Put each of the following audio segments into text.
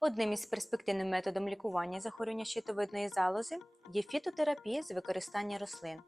Одним із перспективним методом лікування захворювання щитовидної залози є фітотерапія з використання рослин,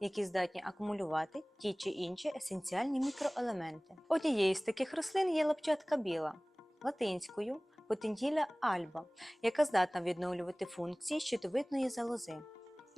які здатні акумулювати ті чи інші есенціальні мікроелементи. Однією з таких рослин є лапчатка біла, латинською потентіля альба, яка здатна відновлювати функції щитовидної залози.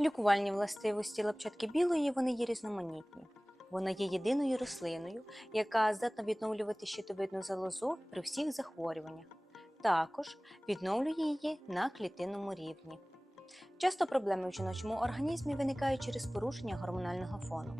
Лікувальні властивості лапчатки білої вони є різноманітні. Вона є єдиною рослиною, яка здатна відновлювати щитовидну залозу при всіх захворюваннях. Також відновлює її на клітинному рівні. Часто проблеми в жіночому організмі виникають через порушення гормонального фону.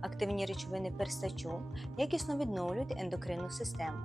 Активні речовини перстачу якісно відновлюють ендокринну систему,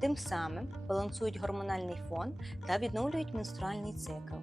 тим самим балансують гормональний фон та відновлюють менструальний цикл.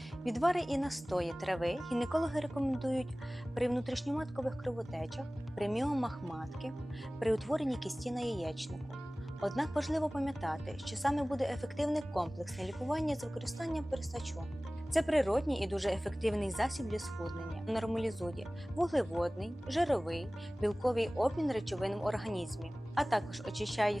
Відвари і настої трави гінекологи рекомендують при внутрішньоматкових кровотечах, при міомах матки, при утворенні кісті на яєчнику. Однак важливо пам'ятати, що саме буде ефективне комплексне лікування з використанням перестачу. Це природній і дуже ефективний засіб для схуднення. Нормалізує вуглеводний, жировий, білковий обмін речовин в організмі, а також очищає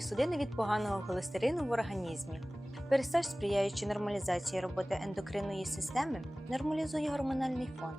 судини від поганого холестерину в організмі. Перестаж, сприяючи нормалізації роботи ендокринної системи, нормалізує гормональний фон,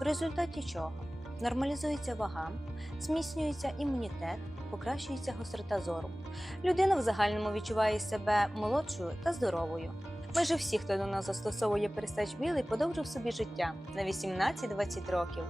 в результаті чого нормалізується вага, зміцнюється імунітет, покращується гострота зору. Людина в загальному відчуває себе молодшою та здоровою. Майже всі, хто до нас застосовує перестач білий, подовжив собі життя на 18-20 років.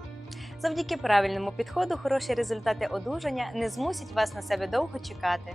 Завдяки правильному підходу хороші результати одужання не змусять вас на себе довго чекати.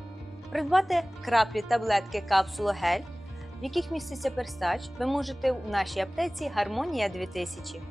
Придбати краплі, таблетки, капсулу, гель, в яких міститься перстач, ви можете в нашій аптеці Гармонія 2000.